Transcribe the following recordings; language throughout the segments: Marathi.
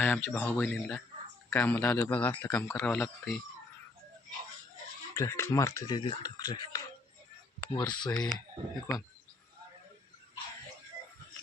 आहे आमच्या भाऊ बहिणींना. कामाला आलं बघा असलं काम करावं लागतंय. क्रेस्ट मारते ते तिकडं क्रेस्ट वरच हे कोण?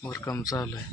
वर काम चालू आहे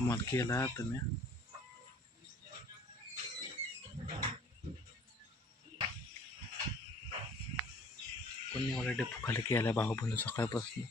मला केलं आता मी. कोणी मला डेपो खाली केला भाऊ बहिणी सकाळपासून.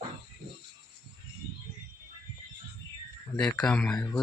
लय काम आहे व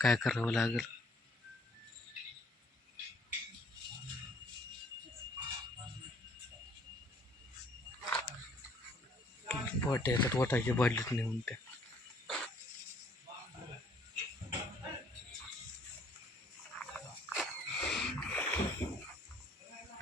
काय करावं लागेल? पोट्या येतात वटाच्या बादलीत नेऊन त्या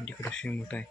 तिकडं शिमट आहे.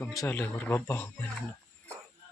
वरकम चालू आहे वर बाबा बहिणीला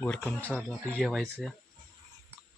वरकम चालू. आता जेवायचं आहे.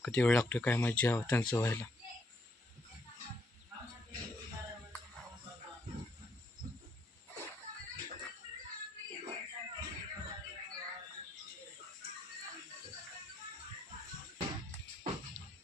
किती वेळ लागतोय काय माहिती? जेवा त्यांचं व्हायला.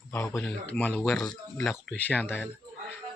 भाऊ बहिणी तुम्हाला वर लागतोय शांदायला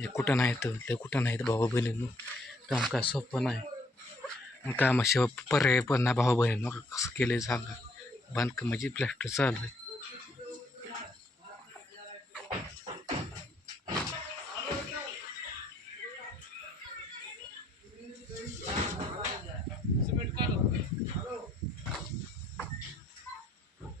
हे कुठं नाही तर ते कुठं नाही तर भाऊ बहिणीनं? काम काय सोपं नाही. कामाशिवाय पर्याय पण नाही भाऊ मग कसं केलं सांगा. बांधकाम म्हणजे प्लॅस्टर चालू आहे.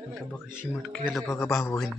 आता बघा शिमट केलं बघा भाऊ बहीण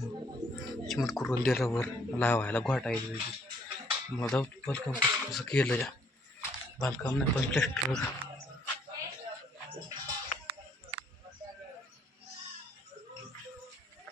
शिमट करून दिलं वर लावायला घोटायला मग जाऊ बांधकाम कसं कसं केलं या. बांधकाम नाही पण प्लॅस्टर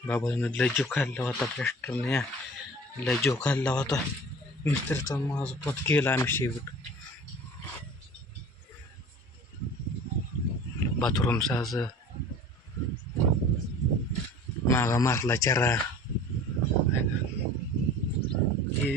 बाबाने लय जीव खाल्ला होता प्लॅस्टरने या. लय जीव खाल्ला होता. मिस्त्रीचा माझं पत केला आम्ही शेवट. बाथरूमचा असं मागा मारला चरा हे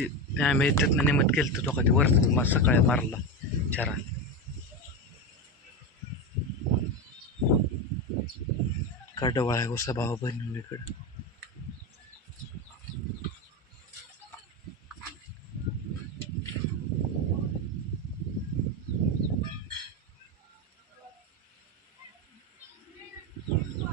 आम्ही त्यातनं नेमत केलं तर तो कधी वर मा सकाळी मारला चरा कडवळ आहे उसा भाऊ बहिणीकडं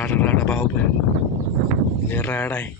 राडा राडा भाऊ बहीण लय राडा आहे.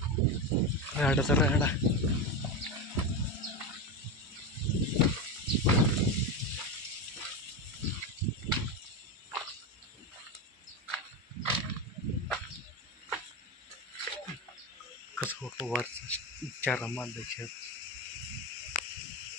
राडाचा राडा. कसं हो, वरचा चारा मारलं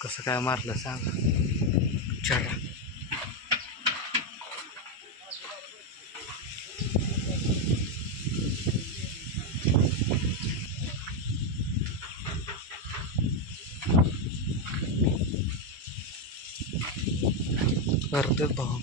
कसं काय मारलं सांग? चारा. करतात भाऊ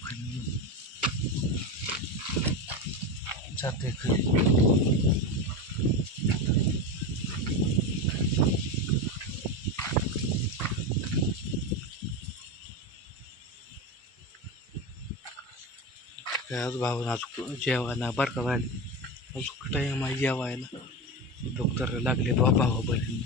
जाते खरी आज भाऊ आज जेवायला? बरं का व्हायला अजून टाईम आहे जेवायला? डॉक्टर लागले बा भाऊ हो बहिणी.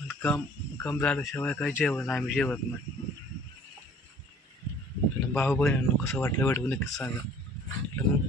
पण काम काम झाल्याशिवाय काही जेवण आम्ही जेवत नाही. त्याला भाऊ बहिणींना कसं वाटलं वाटलं नक्कीच सांगा. त्याला मग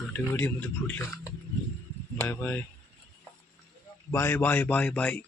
भेटू व्हिडिओमध्ये पुढलं bye bye. Bye bye bye bye.